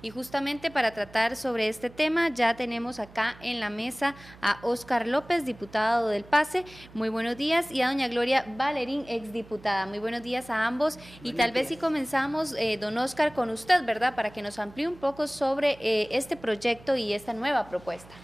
Y justamente para tratar sobre este tema ya tenemos acá en la mesa a Óscar López, diputado del PASE. Muy buenos días. Y a doña Gloria Valerín, exdiputada. Muy buenos días a ambos. y tal vez si comenzamos, eh, don Óscar, con usted, ¿verdad? Para que nos amplíe un poco sobre eh, este proyecto y esta nueva propuesta.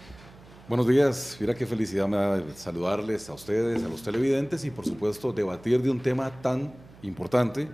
Buenos días, mira qué felicidad me da saludarles a ustedes, a los televidentes y por supuesto debatir de un tema tan importante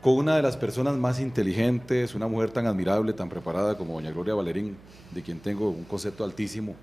con una de las personas más inteligentes, una mujer tan admirable, tan preparada como doña Gloria Valerín, de quien tengo un concepto altísimo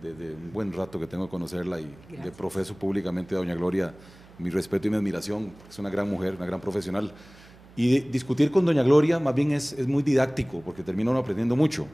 desde un buen rato que tengo que conocerla y le profeso públicamente a doña Gloria mi respeto y mi admiración, es una gran mujer, una gran profesional. Y discutir con doña Gloria más bien es, es muy didáctico porque termina uno aprendiendo mucho.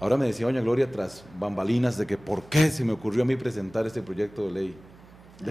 Ahora me decía doña Gloria tras bambalinas de que por qué se me ocurrió a mí presentar este proyecto de ley.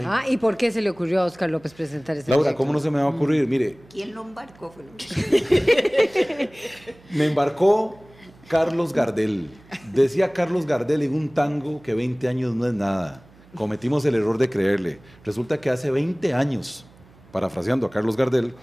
Ah, ¿y por qué se le ocurrió a Oscar López presentar este Laura, ¿cómo no se me va a ocurrir? Mire. ¿Quién lo embarcó? me embarcó Carlos Gardel. Decía Carlos Gardel en un tango que 20 años no es nada. Cometimos el error de creerle. Resulta que hace 20 años, parafraseando a Carlos Gardel,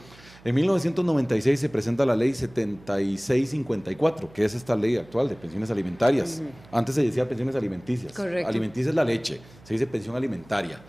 en 1996 se presenta la ley 7654, que es esta ley actual de pensiones alimentarias. Antes se decía pensiones alimenticias. Correcto. Alimenticia es la leche, se dice pensión alimentaria.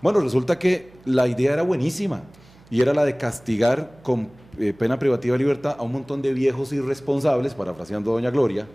Bueno, resulta que la idea era buenísima y era la de castigar con eh, pena privativa de libertad a un montón de viejos irresponsables, parafraseando a Doña Gloria,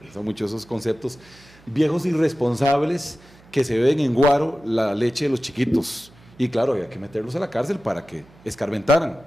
que son muchos esos conceptos, viejos irresponsables que se ven en guaro la leche de los chiquitos. Y claro, había que meterlos a la cárcel para que escarmentaran.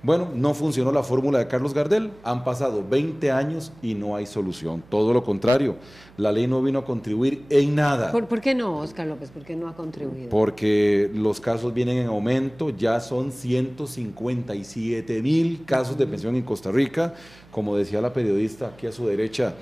Bueno, no funcionó la fórmula de Carlos Gardel, han pasado 20 años y no hay solución. Todo lo contrario, la ley no vino a contribuir en nada. ¿Por, qué no, Oscar López? ¿Por qué no ha contribuido? Porque los casos vienen en aumento, ya son 157 mil casos de pensión en Costa Rica. Como decía la periodista aquí a su derecha,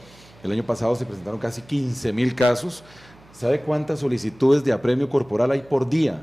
el año pasado se presentaron casi 15 mil casos. ¿Sabe cuántas solicitudes de apremio corporal hay por día?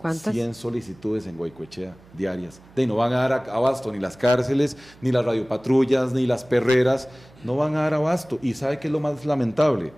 ¿Cuántas? 100 solicitudes en Guaycoechea diarias. De no van a dar abasto ni las cárceles, ni las radiopatrullas, ni las perreras, no van a dar abasto. Y sabe qué es lo más lamentable.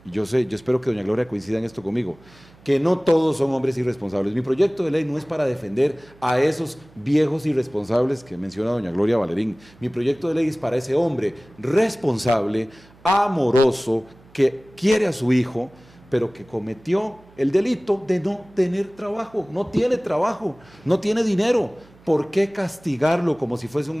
Yo sé, yo espero que doña Gloria coincida en esto conmigo, que no todos son hombres irresponsables. Mi proyecto de ley no es para defender a esos viejos irresponsables que menciona doña Gloria Valerín. Mi proyecto de ley es para ese hombre responsable, amoroso, que quiere a su hijo, pero que cometió el delito de no tener trabajo, no tiene trabajo, no tiene dinero. ¿Por qué castigarlo como si fuese un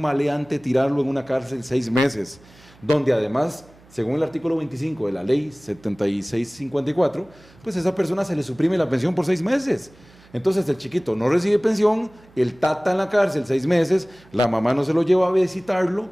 maleante, tirarlo en una cárcel seis meses? Donde además, según el artículo 25 de la ley 7654, pues a esa persona se le suprime la pensión por seis meses. Entonces el chiquito no recibe pensión, el tata en la cárcel seis meses, la mamá no se lo lleva a visitarlo,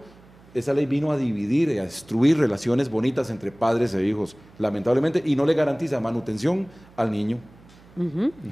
esa ley vino a dividir y a destruir relaciones bonitas entre padres e hijos, lamentablemente, y no le garantiza manutención al niño.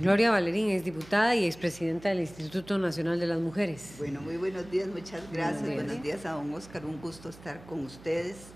Gloria Valerín es diputada y expresidenta del Instituto Nacional de las Mujeres. Bueno, muy buenos días, muchas gracias. Buenos días, a don Oscar, un gusto estar con ustedes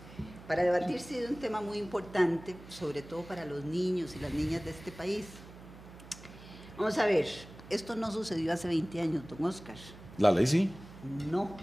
para debatirse de un tema muy importante, sobre todo para los niños y las niñas de este país. Vamos a ver, esto no sucedió hace 20 años, don Oscar. La ley sí. No,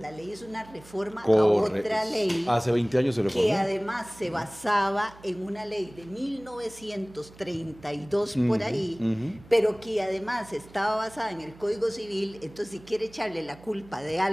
la ley es una reforma a otra ley. Hace 20 años se reformó. Que además se basaba en una ley de 1932 por ahí, pero que además estaba basada en el Código Civil. Entonces, si quiere echarle la culpa de a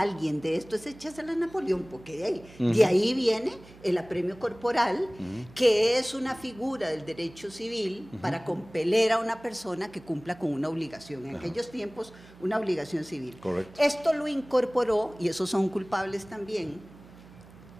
alguien de esto, es echársela a Napoleón, porque de ahí, de ahí viene el apremio corporal, que es una figura del derecho civil para compeler a una persona que cumpla con una obligación. En aquellos tiempos, una obligación civil. Correcto. Esto lo incorporó y esos son culpables también,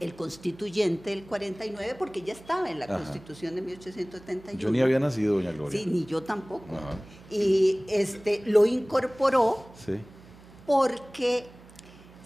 el constituyente del 49, porque ya estaba en la constitución de 1871. Yo ni había nacido, doña Gloria. Sí, ni yo tampoco. Y este, lo incorporó porque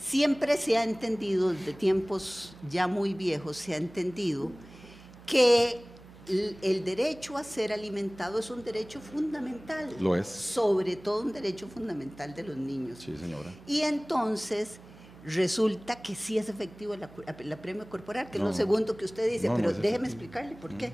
siempre se ha entendido, desde tiempos ya muy viejos, se ha entendido que el derecho a ser alimentado es un derecho fundamental. Lo es. Sobre todo un derecho fundamental de los niños. Sí, señora. Y entonces resulta que sí es efectivo el, premio corporal, que es lo segundo que usted dice, pero déjeme explicarle por qué.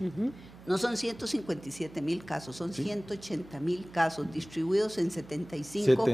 Mm, mm. No son 157 mil casos, son 180 mil casos distribuidos en 75,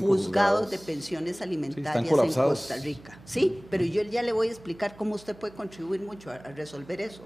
juzgados, de pensiones alimentarias en Costa Rica. Sí, pero yo ya le voy a explicar cómo usted puede contribuir mucho a, resolver eso.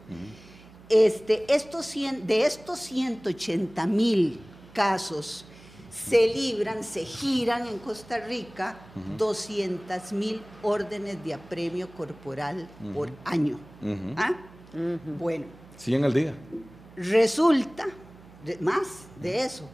Este, estos de estos 180 mil casos, se libran, se giran en Costa Rica 200 mil órdenes de apremio corporal por año. ¿Ah? Bueno. 100 al día. Resulta, más de eso,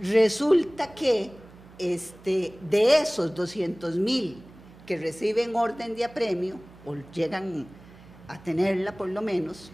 resulta que este, de esos 200 mil que reciben orden de apremio, o llegan a tenerla por lo menos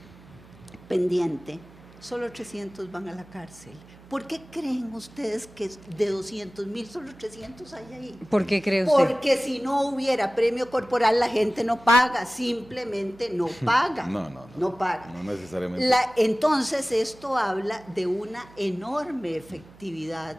pendiente, solo 300 van a la cárcel. ¿Por qué creen ustedes que de 200 mil solo 300 hay ahí? ¿Por qué cree usted? Porque si no hubiera premio corporal, la gente no paga, simplemente no paga. No, no, no. No paga. No necesariamente. entonces, esto habla de una enorme efectividad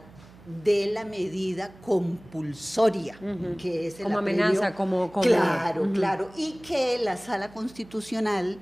de la medida compulsoria, que es el como amenaza, como, claro, claro, y que la Sala Constitucional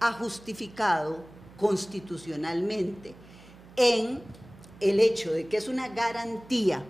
ha justificado constitucionalmente en el hecho de que es una garantía,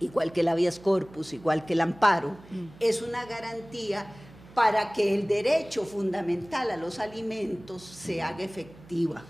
igual que el habeas corpus, igual que el amparo, es una garantía para que el derecho fundamental a los alimentos se haga efectiva.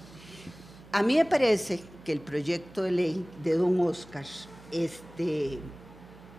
A mí me parece que el proyecto de ley de don Oscar este,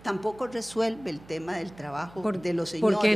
tampoco resuelve el tema del trabajo de los señores. ¿Por qué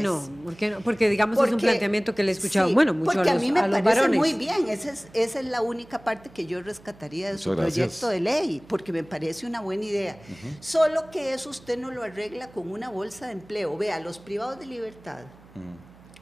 no? Porque digamos es un planteamiento que le he escuchado, bueno, mucho porque a, a mí me parece muy bien, esa es, esa es la única parte que yo rescataría de su proyecto de ley, porque me parece una buena idea. Solo que eso usted no lo arregla con una bolsa de empleo. Vea, los privados de libertad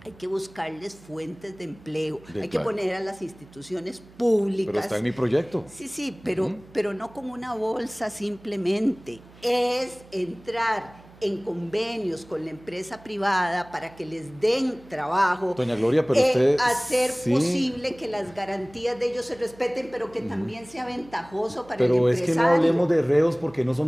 hay que buscarles fuentes de empleo, hay que poner a las instituciones públicas. Pero está en mi proyecto. Sí, sí, pero, pero no como una bolsa simplemente. Es entrar en convenios con la empresa privada para que les den trabajo. Doña Gloria, pero usted... Hacer posible que las garantías de ellos se respeten, pero que también sea ventajoso para pero el empresario. Pero es que no hablemos de reos porque no son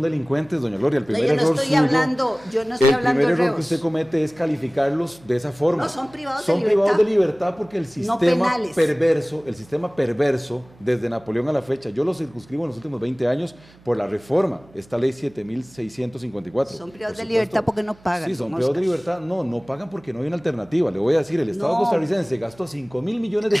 delincuentes, doña Gloria. El primer no, yo no error estoy hablando, yo no estoy el hablando primer reos. error que usted comete es calificarlos de esa forma. No, son privados son de libertad. privados de libertad porque el sistema perverso, el sistema perverso, desde Napoleón a la fecha, yo lo circunscribo en los últimos 20 años por la reforma, esta ley 7654. Son privados de libertad porque no pagan. Sí, son privados de libertad. No, no pagan porque no hay una alternativa. Le voy a decir, el Estado costarricense gastó 5 mil millones de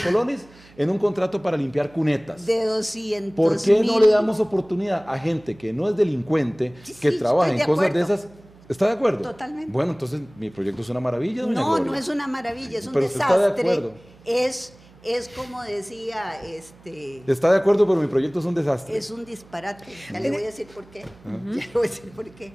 colones en un contrato para limpiar cunetas. De 200 ¿Por qué no le damos oportunidad a gente que no es delincuente, que trabaja en cosas de esas? ¿Está de acuerdo? Totalmente. Bueno, entonces mi proyecto es una maravilla, doña No, Gloria? no es una maravilla, es un pero desastre. Está de acuerdo. Es es como decía este Está de acuerdo, pero mi proyecto es un desastre. Es un disparate. Ya le voy a decir por qué. Ya le voy a decir por qué.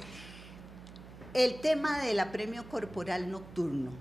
El tema del apremio corporal nocturno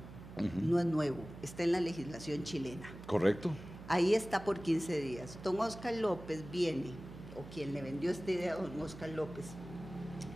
no es nuevo, está en la legislación chilena. Correcto. Ahí está por 15 días. Don Oscar López viene, o quien le vendió esta idea a don Oscar López,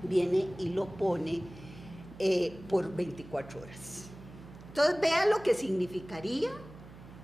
viene y lo pone eh, por 24 horas. Entonces vea lo que significaría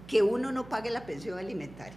que uno no pague la pensión alimentaria.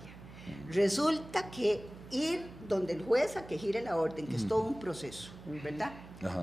Resulta que ir donde el juez a que gire la orden, que es todo un proceso, ¿verdad?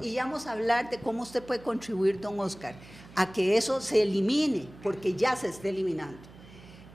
Y vamos a hablar de cómo usted puede contribuir, don Oscar, a que eso se elimine, porque ya se está eliminando.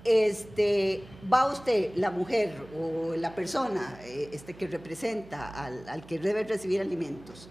Este, va usted, la mujer o la persona eh, este, que representa al, que debe recibir alimentos,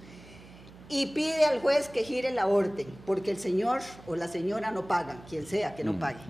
y pide al juez que gire la orden, porque el señor o la señora no pagan, quien sea que no pague.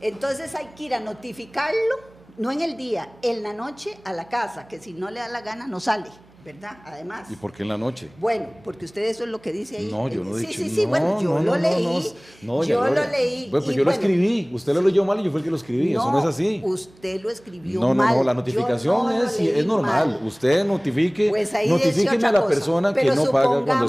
Entonces hay que ir a notificarlo, no en el día, en la noche a la casa, que si no le da la gana no sale. ¿Verdad? Además. ¿Y por qué en la noche? Bueno, porque usted eso es lo que dice ahí. No, yo no sí, dicho. Sí, sí, sí, bueno, yo lo leí. No, yo lo leí. Bueno, pues yo lo escribí. Usted lo leyó mal y yo fui el que lo escribí. eso no es así. Usted lo escribió mal. No, no, no, la notificación es, es normal. Usted notifique, pues notifíqueme a la persona que no paga cuando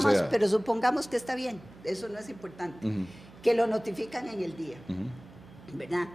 sea. Pero supongamos que está bien. Eso no es importante. Que lo notifican en el día. ¿Verdad?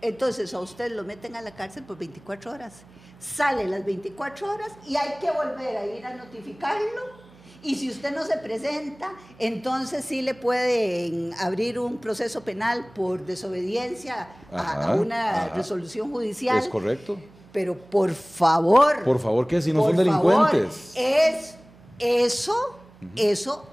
Entonces a usted lo meten a la cárcel por 24 horas sale las 24 horas y hay que volver a ir a notificarlo. Y si usted no se presenta, entonces sí le pueden abrir un proceso penal por desobediencia a, una resolución judicial. Es correcto. Pero por favor. Por favor, que si no son delincuentes. es eso, eso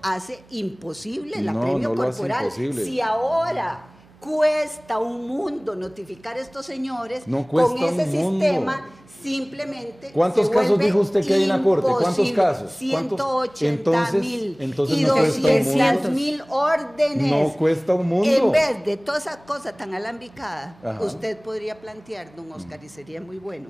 hace imposible el apremio corporal. Si ahora cuesta un mundo notificar a estos señores con ese sistema simplemente ¿Cuántos casos dijo usted que hay en la corte? ¿Cuántos casos? 180 mil y no 200 mil órdenes. No cuesta un mundo. En vez de toda esa cosa tan alambicada, usted podría plantear, don Oscar, y sería muy bueno.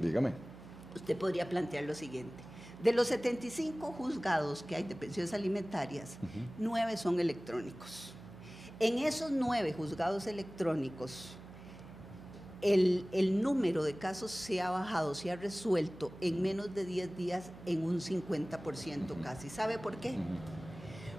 Dígame. usted podría plantear lo siguiente. De los 75 juzgados que hay de pensiones alimentarias, nueve son electrónicos. En esos nueve juzgados electrónicos, el, número de casos se ha bajado, se ha resuelto en menos de 10 días en un 50% casi. ¿Sabe por qué?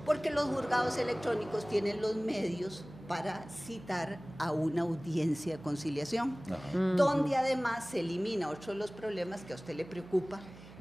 Porque los juzgados electrónicos tienen los medios para citar a una audiencia de conciliación, donde además se elimina otro de los problemas que a usted le preocupa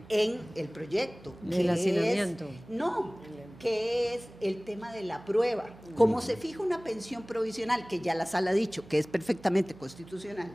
en el proyecto. El hacinamiento. no, que es el tema de la prueba. Como se fija una pensión provisional, que ya la sala ha dicho que es perfectamente constitucional,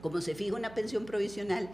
como se fija una pensión provisional,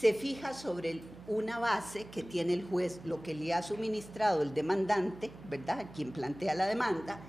se fija sobre una base que tiene el juez, lo que le ha suministrado el demandante, ¿verdad? Quien plantea la demanda,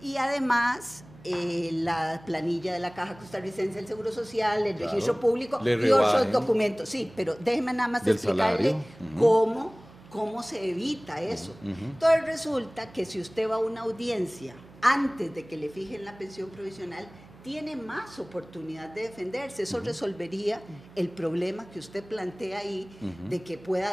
y además eh, la planilla de la Caja Costarricense del Seguro Social, el registro público y otros documentos. Sí, pero déjeme nada más explicarle cómo, cómo se evita eso. Entonces resulta que si usted va a una audiencia antes de que le fijen la pensión provisional, tiene más oportunidad de defenderse. Eso resolvería el problema que usted plantea ahí de que pueda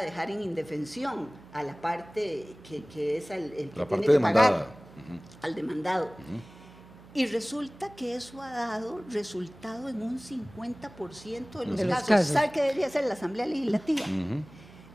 dejar en indefensión a la parte que, es el, que tiene que pagar al demandado. Y resulta que eso ha dado resultado en un 50% de los, casos. ¿Sabe qué debería hacer la Asamblea Legislativa?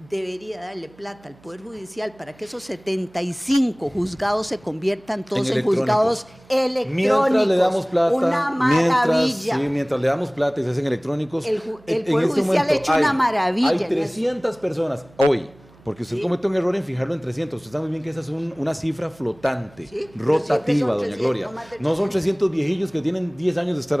Debería darle plata al Poder Judicial para que esos 75 juzgados se conviertan todos en, juzgados electrónicos. Mientras le damos plata, una maravilla. Mientras, le damos plata y se hacen electrónicos. El, Poder este Judicial ha hecho una maravilla. Hay 300 personas hoy porque usted comete un error en fijarlo en 300. Usted sabe muy bien que esa es una cifra flotante, rotativa, doña Gloria. No, son 300 viejillos que tienen 10 años de estar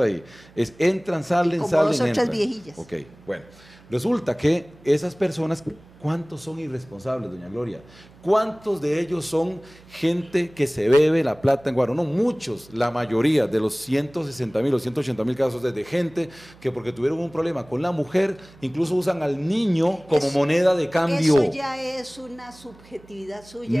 ahí. Es entran, salen, salen, dos entran. viejillas. Ok, bueno. Resulta que esas personas, ¿cuántos son irresponsables, doña Gloria? ¿Cuántos de ellos son gente que se bebe la plata en Guaro? No, muchos, la mayoría de los 160 mil o 180 mil casos de gente que porque tuvieron un problema con la mujer, incluso usan al niño como moneda de cambio. Eso ya es una subjetividad suya.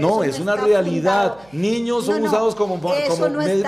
No, es una realidad. Niños son usados como,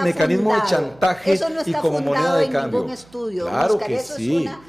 mecanismo de chantaje y como moneda de cambio. Ningún estudio, claro que sí una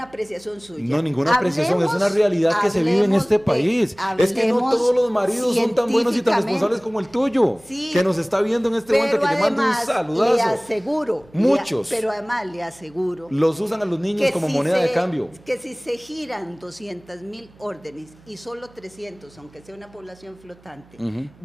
apreciación suya. No, ninguna apreciación, es una realidad que se vive en este país. Es que no todos los maridos son tan buenos y tan responsables como el tuyo, que nos está viendo en este momento, que le mando un saludazo. Le aseguro. Muchos. pero además le aseguro. Los usan a los niños como moneda de cambio. Que si se giran 200 mil órdenes y solo 300, aunque sea una población flotante,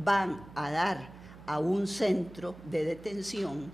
van a dar a un centro de detención,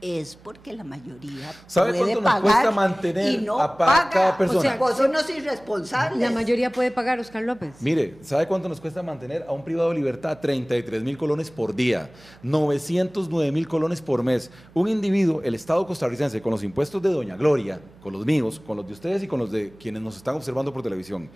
es porque la mayoría ¿Sabe puede cuánto nos cuesta mantener a cada persona? O sea, vos no irresponsables. La mayoría puede pagar, Oscar López. Mire, ¿sabe cuánto nos cuesta mantener a un privado de libertad? 33 mil colones por día, 909 mil colones por mes. Un individuo, el Estado costarricense, con los impuestos de Doña Gloria, con los míos, con los de ustedes y con los de quienes nos están observando por televisión,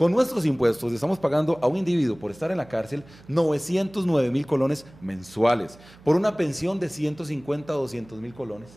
con nuestros impuestos estamos pagando a un individuo por estar en la cárcel 909 mil colones mensuales, por una pensión de 150 a 200 mil colones.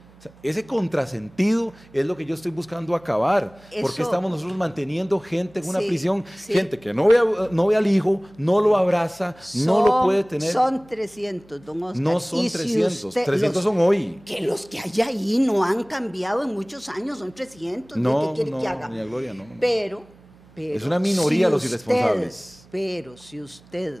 ese contrasentido es lo que yo estoy buscando acabar. porque estamos nosotros manteniendo gente en una prisión? Gente que no ve, no ve al hijo, no lo abraza, no lo puede tener. Son 300, don Oscar. No son 300, 300 son hoy. Que los que hay ahí no han cambiado en muchos años, son 300. No, ¿Qué quiere que haga? Gloria, no. Pero es una minoría los irresponsables. Pero si usted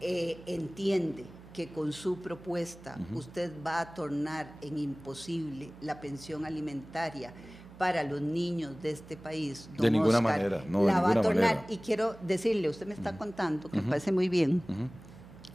eh, entiende que con su propuesta usted va a tornar en imposible la pensión alimentaria para los niños de este país. de ninguna manera, no, la va a tornar. Y quiero decirle, usted me está contando, que me parece muy bien,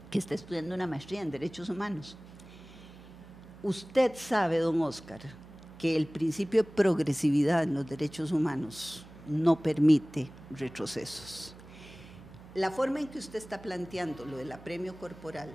que está estudiando una maestría en Derechos Humanos. Usted sabe, don Oscar, que el principio de progresividad en los derechos humanos no permite retrocesos. La forma en que usted está planteando lo del apremio corporal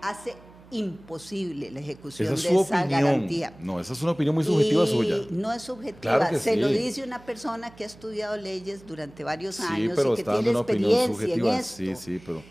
hace imposible la ejecución de esa garantía. No, esa es una opinión muy subjetiva suya. No es subjetiva, se lo dice una persona que ha estudiado leyes durante varios años y que tiene experiencia en esto. Sí, sí, pero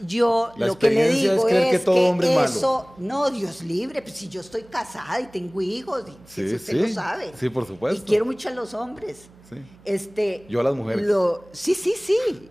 yo lo que le digo es, que, eso, no, Dios libre, pues si yo estoy casada y tengo hijos, y usted lo sabe. Sí, por supuesto. Y quiero mucho a los hombres. Este, yo a las mujeres. sí, sí, sí.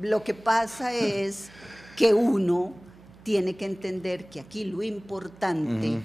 Lo que pasa es que uno tiene que entender que aquí lo importante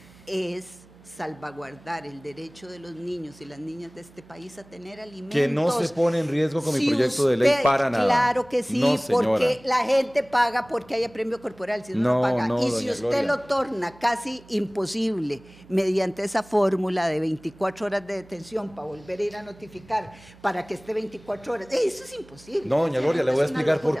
es salvaguardar el derecho de los niños y las niñas de este país a tener alimentos. Que no se pone en riesgo con mi proyecto de ley para nada. Claro que sí, porque la gente paga porque haya premio corporal, si no, paga. y si usted lo torna casi imposible mediante esa fórmula de 24 horas de detención para volver a ir a notificar, para que esté 24 horas, eso es imposible. No, doña Gloria, le voy a explicar por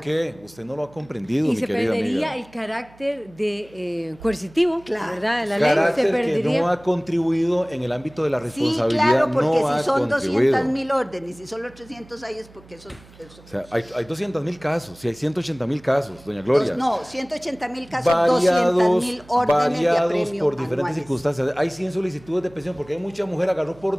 qué. Usted no lo ha comprendido, y se perdería el carácter de eh, coercitivo, claro. ¿verdad? La ley se perdería. que no ha contribuido en el ámbito de la responsabilidad. Sí, claro, porque si son 200 mil órdenes y si solo 300 hay es porque eso... o sea, hay, hay 200 mil casos, si hay 180 mil casos, doña Gloria. no, 180 mil casos, variados, 200 mil órdenes variados por diferentes circunstancias hay 100 solicitudes de pensión porque hay mucha mujer agarró por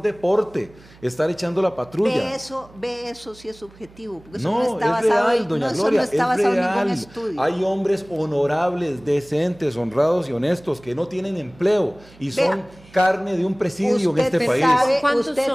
deporte estar echando la patrulla. Ve eso, ve eso si es subjetivo, porque eso no, está es real, doña Gloria, es real. Hay hombres honorables, decentes, honrados y honestos que no tienen empleo y son carne de un presidio en este país.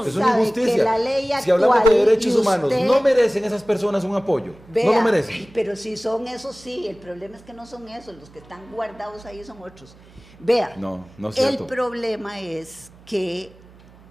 Es una injusticia. si hablamos de derechos humanos, no merecen esas personas un apoyo. no lo merecen. Pero si son esos, sí. El problema es que no son esos. Los que están guardados ahí son otros. Vea, no, no el problema es que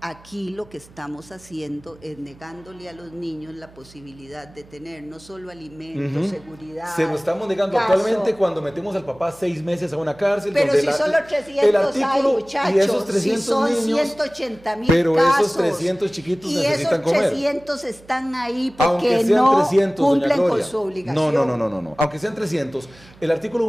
Aquí lo que estamos haciendo es negándole a los niños la posibilidad de tener no solo alimentos, seguridad. Se lo estamos negando actualmente cuando metemos al papá seis meses a una cárcel. Pero si solo 300 hay, muchachos, y esos 300 si son 180 mil Pero esos 300 chiquitos necesitan comer. Y esos 300 están ahí porque no cumplen con su obligación. No, no, no, no, no, no. Aunque sean 300, el artículo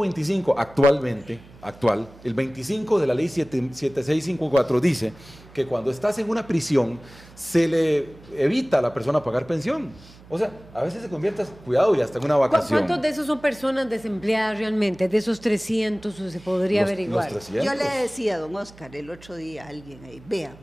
25 actualmente, actual, el 25 de la ley 7654 dice que cuando estás en una prisión se le evita a la persona pagar pensión. O sea, a veces se convierte, cuidado, y hasta en una vacación. ¿Cuántos de esos son personas desempleadas realmente? De esos 300 se podría averiguar. Yo le decía a don Oscar el otro día a alguien ahí, vean,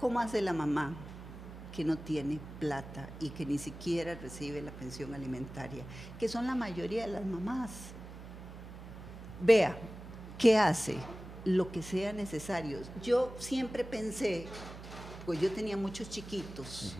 ¿cómo hace la mamá que no tiene plata y que ni siquiera recibe la pensión alimentaria? Que son la mayoría de las mamás. Vea, ¿qué hace? lo que sea necesario. Yo siempre pensé, pues yo tenía muchos chiquitos,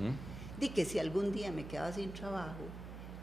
de que si algún día me quedaba sin trabajo,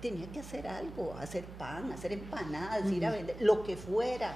tenía que hacer algo, hacer pan, hacer empanadas, ir a vender, lo que fuera.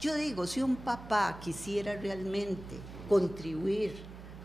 Yo digo, si un papá quisiera realmente contribuir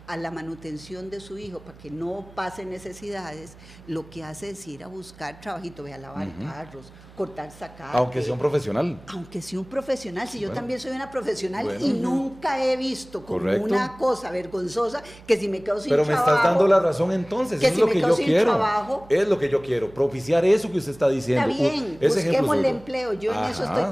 a la manutención de su hijo para que no pase necesidades, lo que hace es ir a buscar trabajito, ve a lavar carros cortar sacar. Aunque sea un profesional. Aunque sea un profesional, si yo también soy una profesional y nunca he visto como una cosa vergonzosa que si me quedo sin trabajo. Pero me estás dando la razón entonces, es lo que yo quiero. es lo que yo quiero, propiciar eso que usted está diciendo. Está bien, busquemos el empleo, yo en eso estoy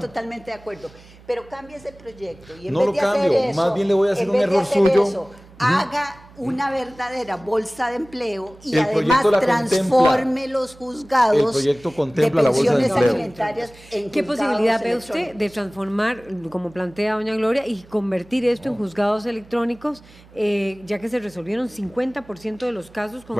totalmente de acuerdo. Pero cambie ese proyecto y en no vez lo de cambio, hacer más bien le voy a hacer un error suyo haga una verdadera bolsa de empleo y además transforme los juzgados el proyecto contempla de pensiones la bolsa de alimentarias en ¿Qué posibilidad ve usted de transformar, como plantea doña Gloria, y convertir esto en juzgados electrónicos, eh, ya que se resolvieron 50% de los casos con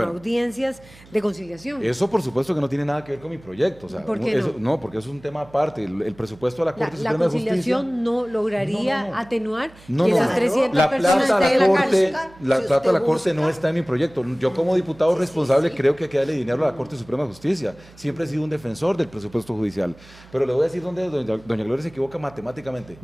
audiencias de conciliación? Eso por supuesto que no tiene nada que ver con mi proyecto. ¿Por qué no? porque eso es un tema aparte. El, presupuesto de la Corte la, Suprema de Justicia... ¿La conciliación no lograría atenuar que esas 300 personas estén en la cárcel? la plata de la Corte no está en mi proyecto. Yo como diputado responsable creo que hay que darle dinero a la Corte Suprema de Justicia. Siempre he sido un defensor del presupuesto judicial. Pero le voy a decir dónde doña, Gloria se equivoca matemáticamente.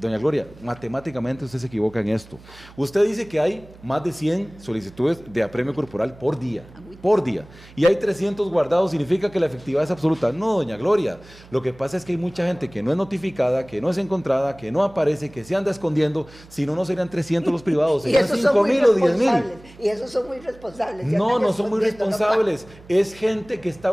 Doña Gloria, matemáticamente usted se equivoca en esto. Usted dice que hay más de 100 solicitudes de apremio corporal por día. Por día. Y hay 300 guardados. ¿Significa que la efectividad es absoluta? No, doña Gloria. Lo que pasa es que hay mucha gente que no es notificada, que no es encontrada, que no aparece, que se anda escondiendo. Si no, no serían 300 los privados, serían 5 mil o 10 mil. Y esos son muy responsables. No, no son muy responsables. es gente que está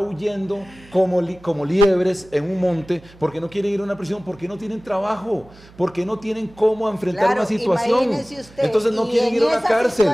huyendo como, como liebres en un monte porque no quieren ir a una prisión, porque no tienen trabajo, porque no tienen cómo enfrentar una situación. Entonces no quieren ir a una cárcel.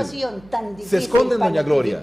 Se esconden, doña Gloria.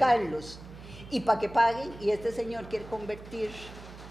Y para que paguen, y este señor quiere convertir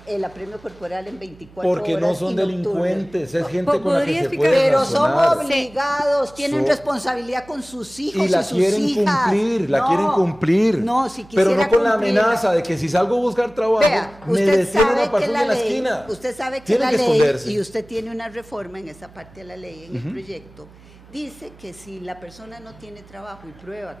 el apremio corporal en 24 Porque horas. Porque no son delincuentes, es gente con la que se puede Pero son obligados, tienen responsabilidad con sus hijos y, la sus quieren hijas. cumplir, la quieren cumplir. No, si Pero no con la amenaza de que si salgo a buscar trabajo, me detiene una persona en la esquina. Usted sabe que la ley, y usted tiene una reforma en esa parte de la ley, en el proyecto, dice que si la persona no tiene trabajo y prueba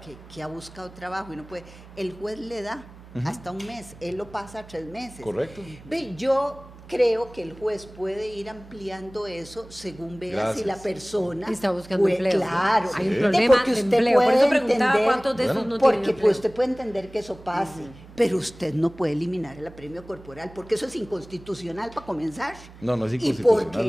que, que ha buscado trabajo y no puede, el juez le da hasta un mes, él lo pasa a tres meses. Correcto. Ve, yo creo que el juez puede ir ampliando eso según vea si la persona está buscando empleo. Claro, hay un problema porque usted de empleo. Puede Por eso preguntaba entender, cuántos de esos no Porque pues, usted puede entender que eso pase, pero usted no puede eliminar el apremio corporal porque eso es inconstitucional para comenzar. No, no es inconstitucional. Y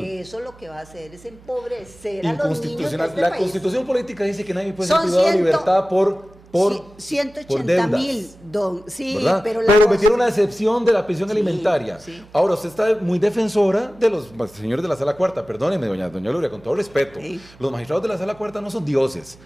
porque eso lo que va a hacer es empobrecer a los niños de este La Constitución política dice que nadie puede ser privado de libertad por por, 180 mil, don, sí, pero, pero metieron una excepción de la pensión alimentaria. Ahora, usted está muy defensora de los señores de la sala cuarta, perdóneme, doña, doña Gloria, con todo respeto. Los magistrados de la sala cuarta no son dioses.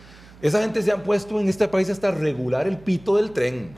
Esa gente se han puesto en este país hasta regular el pito del tren.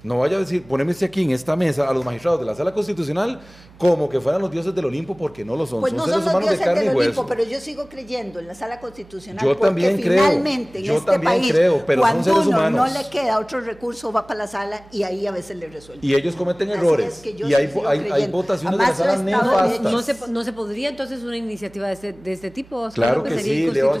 No vaya a decir, poneme aquí en esta mesa a los magistrados de la sala constitucional como que fueran los dioses del Olimpo porque no lo son. Pues son no seres son los humanos dioses de del Olimpo, pero yo sigo creyendo en la sala constitucional yo porque también finalmente creo, en yo este también país creo, pero cuando son seres uno humanos. no le queda otro recurso va para la sala y ahí a veces le resuelve. Y ellos cometen errores y hay, hay, hay, votaciones de la sala nefastas. No se, no se podría entonces una iniciativa de este, de este tipo. Claro que, sí, Leo,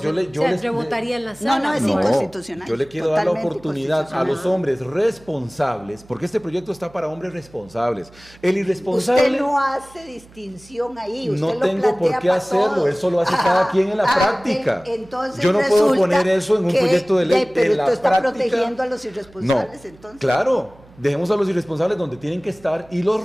yo le, yo o sea, rebotaría en la sala. No, no es inconstitucional. Yo le quiero dar la oportunidad a los hombres responsables, porque este proyecto está para hombres responsables. El irresponsable. Usted no hace distinción ahí. Usted no lo tengo por qué hacerlo. Eso lo hace cada quien en la ah, práctica. Entonces Yo no puedo poner eso en un proyecto de ley. pero en la está práctica, protegiendo a los irresponsables no, entonces. Claro dejemos a los irresponsables donde tienen que estar y los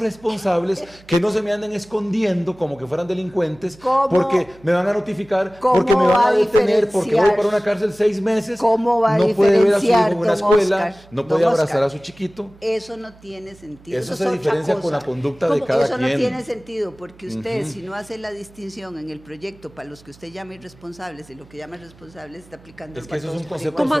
responsables que no se me anden escondiendo como que fueran delincuentes porque me van a notificar, porque me van a, detener, porque voy para una cárcel seis meses. ¿Cómo va a no puede ver a su hijo en una escuela, no puede abrazar a su chiquito. Eso no tiene sentido. Eso, se diferencia con la conducta de cada quien. Eso no tiene sentido porque usted, si no hace la distinción en el proyecto para los que usted llama irresponsables y lo que llama responsables está aplicando es que eso es un concepto ¿Cómo ha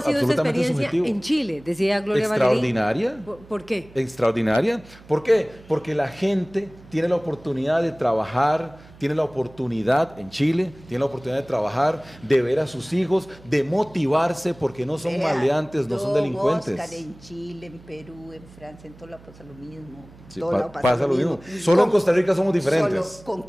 sido esa experiencia en Chile? Decía Gloria Extraordinaria. ¿Por, qué? Extraordinaria ¿Por qué? Porque la gente tiene la oportunidad de trabajar, tiene la oportunidad en Chile, tiene la oportunidad de trabajar, de ver a sus hijos, de motivarse porque no son maleantes, no son delincuentes. Oscar, en Chile, en Perú, en Francia, en todo lado pasa lo mismo. pasa, lo mismo. Solo en Costa Rica somos diferentes. con,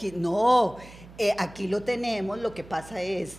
no, eh, aquí lo tenemos, lo que pasa es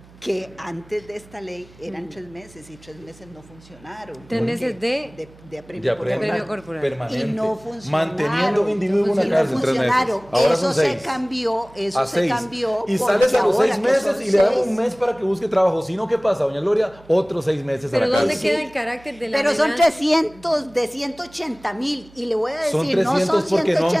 que antes de esta ley eran tres meses y tres meses no funcionaron. Tres meses de, de, de, apremio, corporal. Permanente. Y no funcionaron. Manteniendo un individuo en una cárcel tres meses. Ahora eso se cambió, eso se cambió. Y sales a los seis meses y le dan un mes para que busque trabajo. Si no, ¿qué pasa, doña Gloria? Otros seis meses Pero a la ¿dónde queda el carácter de la Pero son 300 de 180 mil y le voy a decir, son 300 no son porque no han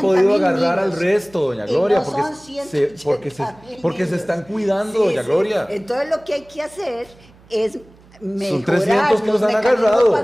podido agarrar al resto, doña Gloria. porque, se, porque, se, porque se están cuidando, doña Gloria. Entonces lo que hay que hacer es Son 300 que los han agarrado.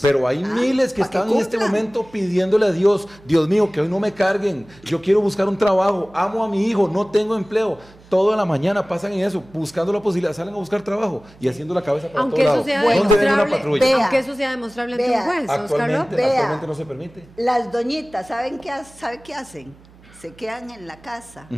Pero hay ah, miles que están en este momento pidiéndole a Dios, Dios mío, que hoy no me carguen, yo quiero buscar un trabajo, amo a mi hijo, no tengo empleo. Toda la mañana pasan en eso, buscando la posibilidad, salen a buscar trabajo y haciendo la cabeza para aunque eso Sea demostrable, aunque eso sea demostrable ante un juez, actualmente, actualmente no se permite. Las doñitas, ¿saben qué, ¿sabe qué hacen? Se quedan en la casa,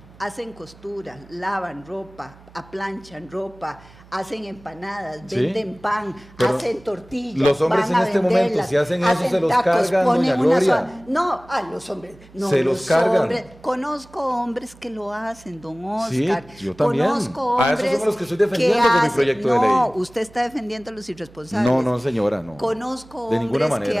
hacen costura, lavan ropa, aplanchan ropa, hacen empanadas, venden pan, hacen tortillas. Los hombres en este momento, si hacen eso, se los cargan, doña Gloria. No, a los hombres. No, se los, cargan. conozco hombres que lo hacen, don Oscar. Sí, yo también. Conozco hombres a esos son los que estoy defendiendo con mi proyecto de ley. No, usted está defendiendo a los irresponsables. No, no, señora, no. Conozco de hombres manera. que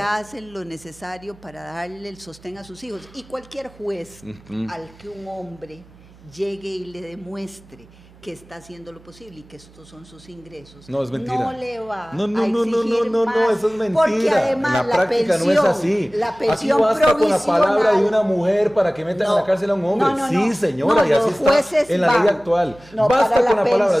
hacen lo necesario para darle el sostén a sus hijos. Y cualquier juez al que un hombre llegue y le demuestre que está haciendo lo posible y que estos son sus ingresos. No, es mentira. No le va no, no, a no, no, no, no, no, eso es mentira. Porque además en la, práctica pensión, no es así. La pensión Aquí basta con la palabra de una mujer para que metan no, en la cárcel a un hombre. No, sí, señora, y así está en la ley actual. basta con la, palabra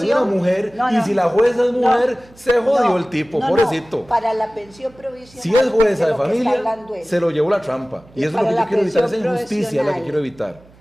de una mujer y si la jueza es mujer, se jodió el tipo, pobrecito. para la pensión provisional. Si es jueza de, familia, se lo llevó la trampa. Y, eso es lo que yo quiero evitar, esa injusticia es la que quiero evitar.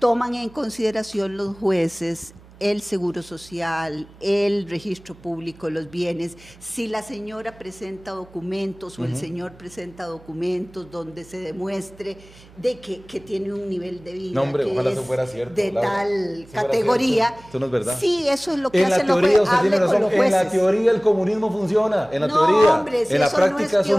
Toman en consideración los jueces el seguro social, el registro público los bienes, si la señora presenta documentos o el señor presenta documentos donde se demuestre de que, que tiene un nivel de vida no, que ojalá es fuera cierto, de tal categoría. Eso no es verdad. Sí, eso es lo que en hacen teoría, los jueces. En la teoría el comunismo funciona, en la teoría. Hombre, en la práctica eso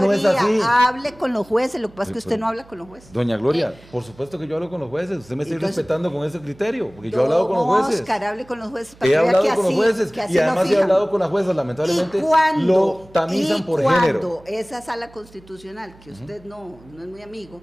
no es así. Hable con los jueces, lo que pasa es que usted no habla con los jueces. Doña Gloria, por supuesto que yo hablo con los jueces, usted me está respetando con ese criterio, porque yo he hablado con los jueces. Oscar, hable con los jueces para he hablado con los jueces y además he hablado con las juezas, lamentablemente lo tamizan por género. esa sala constitucional, que usted no, no es muy amigo,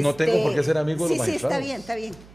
no tengo por qué ser amigo de los magistrados. Sí, está bien, está bien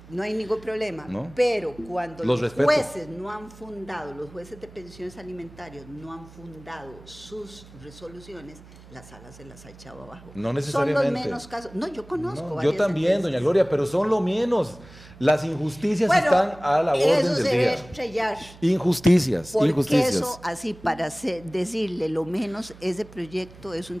no hay ningún problema. Pero cuando los, jueces no han fundado, los jueces de pensiones alimentarias no han fundado sus resoluciones, las salas se las ha echado abajo. No necesariamente. Son los menos casos. No, yo conozco. yo también, doña Gloria, pero son lo menos. Las injusticias están a la orden eso del se día. estrellar. Injusticias, Porque injusticias. eso, así, para decirle lo menos, ese proyecto es un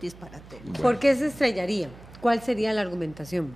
disparate. ¿Por qué se estrellaría? ¿Cuál sería la argumentación?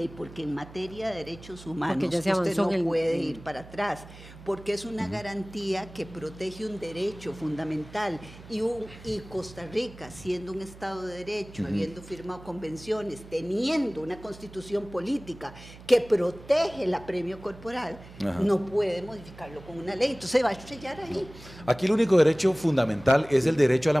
Porque en materia de derechos humanos usted no puede ir para atrás, porque es una garantía que protege un derecho fundamental. Y, un, y Costa Rica, siendo un Estado de Derecho, habiendo firmado convenciones, teniendo una constitución política que protege la premio corporal, no puede modificarlo con una ley, entonces va a estrellar ahí. Aquí el único derecho fundamental es el derecho a la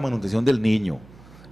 manutención del niño.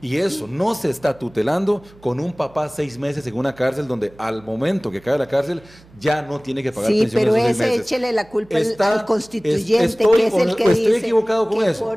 Y eso no se está tutelando con un papá seis meses en una cárcel donde al momento que cae la cárcel ya no tiene que pagar sí, pensión pero esos ese échele la culpa al constituyente, que es el que estoy dice equivocado con eso.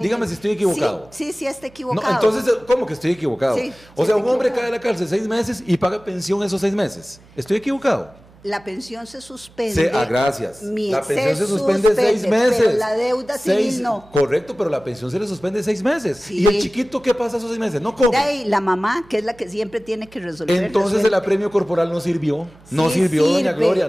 dígame si estoy equivocado. Sí, sí, está equivocado. entonces, ¿cómo que estoy equivocado? o sea, un hombre cae a la cárcel seis meses y paga pensión esos seis meses. ¿Estoy equivocado? La pensión se suspende. ah, gracias. la pensión se, suspende, seis meses. Pero la deuda civil no. Correcto, pero la pensión se le suspende seis meses. ¿Y el chiquito qué pasa esos seis meses? No come. ahí, la mamá, que es la que siempre tiene que resolver. Entonces el apremio corporal no sirvió. No sirvió, doña Gloria,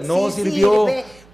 no sirvió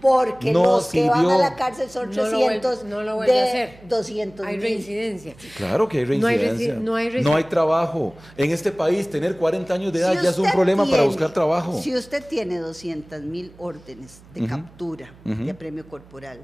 porque los que van a la cárcel son 300 no lo, de a hacer. 200 Hay reincidencia. Claro que hay reincidencia. No hay, no hay, trabajo. En este país, tener 40 años de edad ya es un problema para buscar trabajo. Si usted tiene 200 mil órdenes de captura de premio corporal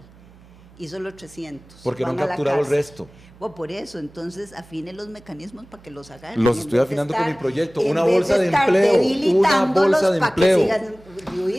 y solo 300. Porque no han capturado el resto. Por eso, entonces afine los mecanismos para que los hagan. Los estoy afinando con mi proyecto. Una bolsa de, empleo. Una bolsa de empleo.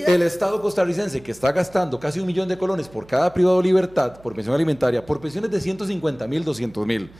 El Estado costarricense que está gastando casi un millón de colones por cada privado libertad, por pensión alimentaria, por pensiones de 150 mil, 200 mil,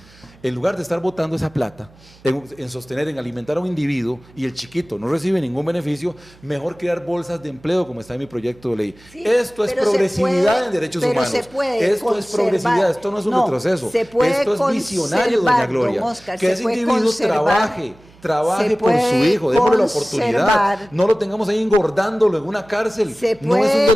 en lugar de estar botando esa plata en, sostener, en alimentar a un individuo y el chiquito no recibe ningún beneficio, mejor crear bolsas de empleo como está en mi proyecto de ley. esto es progresividad en derechos humanos. esto es progresividad, esto no es un retroceso. esto es visionario, doña Gloria. que ese individuo trabaje trabaje por su hijo, démosle la oportunidad. No lo tengamos ahí engordándolo en una cárcel. Se puede no es un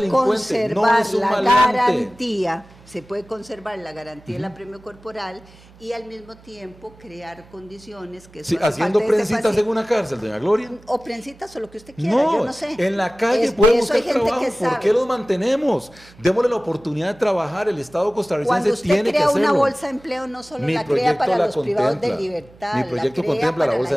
delincuente, no es un la garantía, se puede conservar la garantía de la premio corporal y al mismo tiempo crear condiciones que sí, haciendo este prensitas en una cárcel, doña Gloria. O prensitas o lo que usted quiera, yo no sé. En la calle puede buscar trabajo, ¿por qué los mantenemos? Démosle la oportunidad de trabajar, el Estado costarricense tiene que hacerlo. crea una bolsa de empleo no solo la crea para los privados de libertad, Mi proyecto contempla la bolsa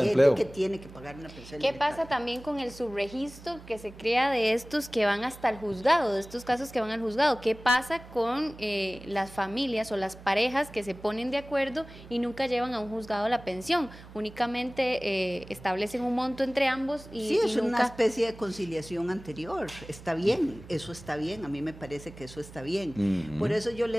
de empleo. que tiene que pagar una pensión ¿Qué pasa también con el subregistro que se crea de estos que van hasta el juzgado, de estos casos que van al juzgado? ¿Qué pasa con eh, las familias o las parejas que se ponen de acuerdo y nunca llevan a un juzgado la pensión, únicamente eh, establecen un monto entre ambos y... Sí, es una especie de conciliación anterior, está bien, eso está bien, a mí me parece que eso está bien. Por eso yo le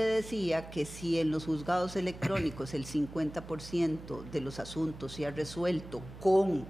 decía que si en los juzgados electrónicos el 50% de los asuntos se ha resuelto con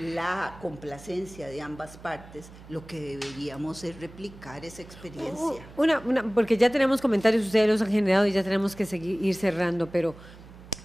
la complacencia de ambas partes, lo que deberíamos es replicar esa experiencia. Oh, una, una, porque ya tenemos comentarios, ustedes los han generado y ya tenemos que seguir ir cerrando, pero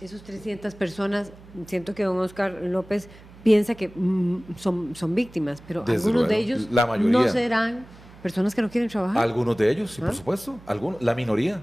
esos 300 personas, siento que don Oscar López piensa que mm, son, son víctimas, pero algunos de ellos no serán personas que no quieren trabajar. Algunos de ellos, sí, por ¿Ah? supuesto, algunos, la minoría.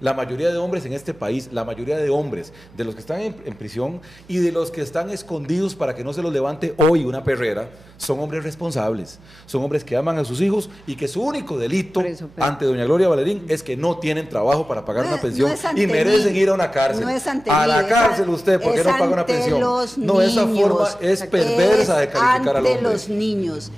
La mayoría de hombres en este país, la mayoría de hombres, de los que están en, prisión y de los que están escondidos para que no se los levante hoy una perrera, son hombres responsables, son hombres que aman a sus hijos y que su único delito ante doña Gloria Valerín es que no tienen trabajo para pagar una pensión y merecen ir a una cárcel. a la cárcel usted porque no paga una pensión. no, esa forma es perversa de calificar al hombre. los niños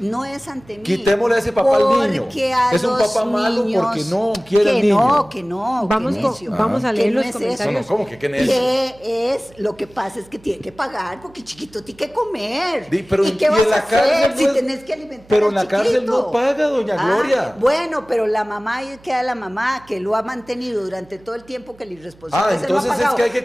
no es ante mí. Quitémosle a ese papá al niño. Es un papá malo porque no quiere que al niño. No, que no, vamos, vamos a leer los comentarios. ¿Cómo que qué ¿Qué es? Lo que pasa es que tiene que pagar porque chiquito tiene que comer. pero, ¿Y qué vas a hacer si tenés que alimentar Pero en la cárcel no paga, doña ah, Gloria. bueno, pero la mamá queda la mamá que lo ha mantenido durante todo el tiempo que el irresponsable Ah, entonces es que hay que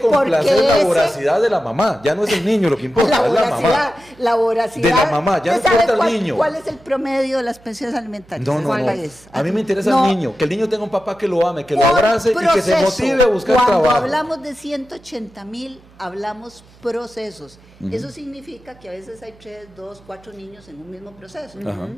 complacer la voracidad de la mamá. Ya no es el niño lo que importa, es la mamá. La voracidad. De la mamá, ya no importa el niño ¿Cuál es el promedio de las pensiones alimentarias? No, no, no. A mí me interesa el niño, que el niño tenga un papá que lo ame, que lo abrace y que se motive a buscar trabajo. Cuando hablamos de 180 mil, hablamos procesos. Eso significa que a veces hay tres, dos, cuatro niños en un mismo proceso. Ajá.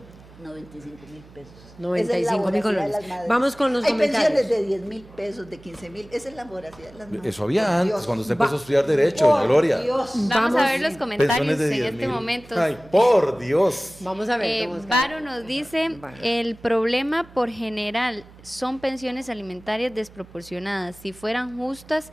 95 mil pesos. 95 mil colores. Vamos con los Hay comentarios. pensiones de 10 mil pesos, de 15 mil. Esa es la voracidad de las madres. Eso había antes, cuando usted empezó a estudiar Derecho, doña Gloria. Dios. Vamos, a ver los comentarios en este momento. Ay, por Dios. Vamos a ver. Eh, Varo nos dice, el problema por general son pensiones alimentarias desproporcionadas. Si fueran justas,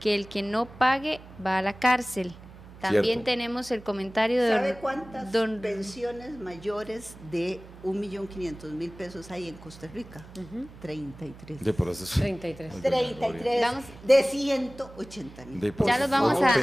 que el que no pague va a la cárcel. También tenemos el comentario de... ¿Sabe cuántas pensiones mayores de 1.500.000 pesos hay en Costa Rica? 33. De proceso. 33. 33 vamos, de 180 mil. Ya los vamos a,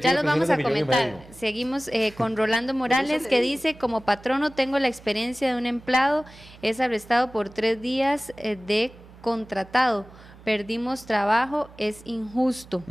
ya los vamos a comentar. Seguimos eh, con Rolando Morales que dice, como patrono tengo la experiencia de un empleado, es arrestado por tres días eh, de contratado perdimos trabajo, es injusto.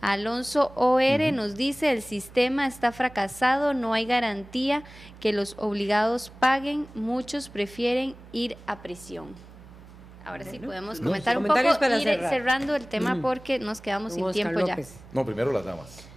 Alonso OR nos dice, el sistema está fracasado, no hay garantía que los obligados paguen, muchos prefieren ir a prisión. Ahora sí podemos comentar un poco, ir cerrando el tema porque nos quedamos sin tiempo ya. No, primero las damas.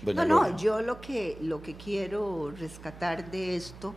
no, no, yo lo que, lo que quiero rescatar de esto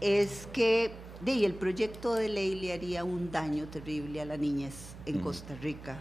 es que de, el proyecto de ley le haría un daño terrible a la niñez en Costa Rica,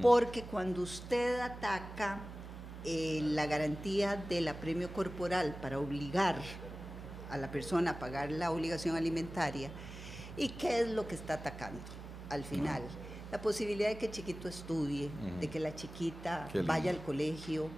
porque cuando usted ataca eh, la garantía del apremio corporal para obligar a la persona a pagar la obligación alimentaria, ¿y qué es lo que está atacando al final? La posibilidad de que el chiquito estudie, de que la chiquita vaya al colegio,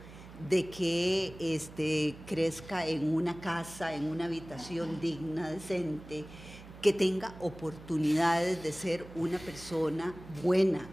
de que este, crezca en una casa, en una habitación digna, decente, que tenga oportunidades de ser una persona buena,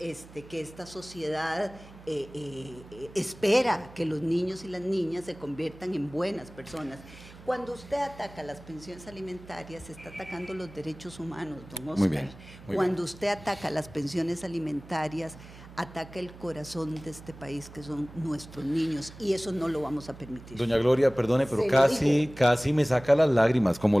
este, que esta sociedad eh, eh, espera que los niños y las niñas se conviertan en buenas personas. Cuando usted ataca las pensiones alimentarias, está atacando los derechos humanos, don Oscar. Muy bien, Cuando usted ataca las pensiones alimentarias, ataca el corazón de este país, que son nuestros niños, y eso no lo vamos a permitir. Doña Gloria, perdone, pero casi, casi me saca las lágrimas. Como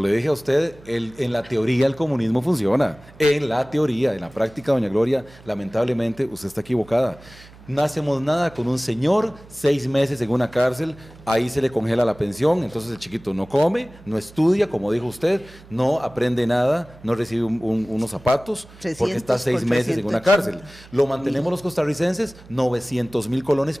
le dije a usted, el, en la teoría el comunismo funciona. En la teoría, en la práctica, doña Gloria, lamentablemente usted está equivocada. No hacemos nada con un señor, seis meses en una cárcel, ahí se le congela la pensión, entonces el chiquito no come, no estudia, como dijo usted, no aprende nada, no recibe unos zapatos, porque está seis meses en una cárcel. Lo mantenemos los costarricenses 900 mil colones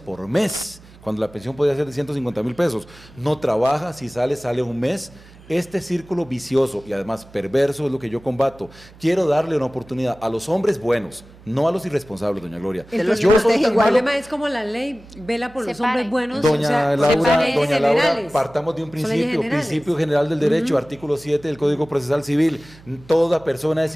por mes, cuando la pensión podría ser de 150 mil pesos. No trabaja, si sale, sale un mes este círculo vicioso y además perverso es lo que yo combato. Quiero darle una oportunidad a los hombres buenos, no a los irresponsables, doña Gloria. yo el problema es como la ley vela por los hombres buenos. Doña Laura, doña Laura, partamos de un principio, principio general del derecho, artículo 7 del Código Procesal Civil. Toda persona es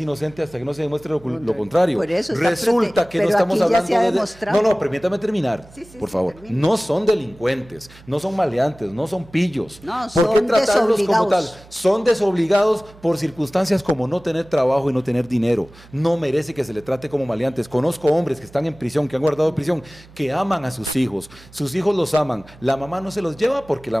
inocente hasta que no se demuestre lo, contrario. Resulta que no estamos hablando de... No, no, permítame terminar, por favor. No son delincuentes, no son maleantes, no son pillos. No, ¿Por qué tratarlos como tal? Son desobligados por circunstancias como no tener trabajo y no tener dinero. No merece que se le trate como maleantes. Conozco hombres que están en prisión, que han guardado prisión, que aman a sus hijos. Sus hijos los aman. La mamá no se los lleva porque la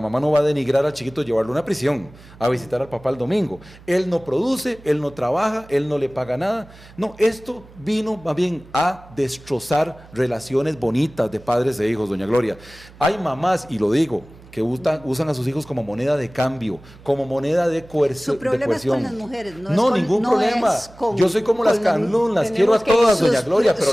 mamá no va a denigrar al chiquito llevarlo a una prisión, a visitar al papá el domingo. Él no produce, él no trabaja, él no le paga nada. No, esto vino más bien a destrozar relaciones bonitas de padres e hijos, doña Gloria. Hay mamás, y lo digo, que usan, a sus hijos como moneda de cambio, como moneda de, coerción. Su problema es con las mujeres, no, no ningún problema. Yo soy como las canlón, las quiero a todas, doña Gloria, pero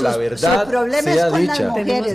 la verdad sea dicha.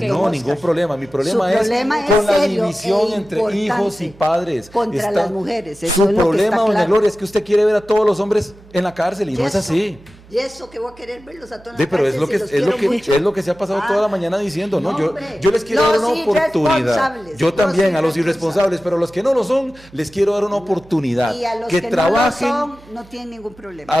no, ningún problema. Mi problema, es con la división e entre hijos y padres. Contra las mujeres. su problema, doña Gloria, es que usted quiere ver a todos los hombres en la cárcel y, no es así. Y eso que voy a querer verlos a todos sí, pero es lo que es lo que es lo que se ha pasado toda la ah, mañana diciendo, ¿no? yo, yo les quiero dar una oportunidad. Yo también a los irresponsables, pero a los que no lo son, les quiero dar una oportunidad. Y a los que, trabajen, no, lo son, no tienen ningún problema. A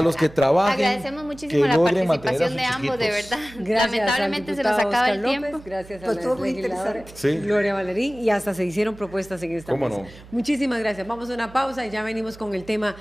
los que trabajen. Agradecemos muchísimo la participación de ambos, de verdad. Lamentablemente se nos acaba el tiempo. gracias a pues la muy interesante. Gloria Valerín y hasta se hicieron propuestas en esta mesa. Muchísimas gracias. Vamos a una pausa y ya venimos con el tema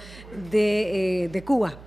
de, eh, de Cuba.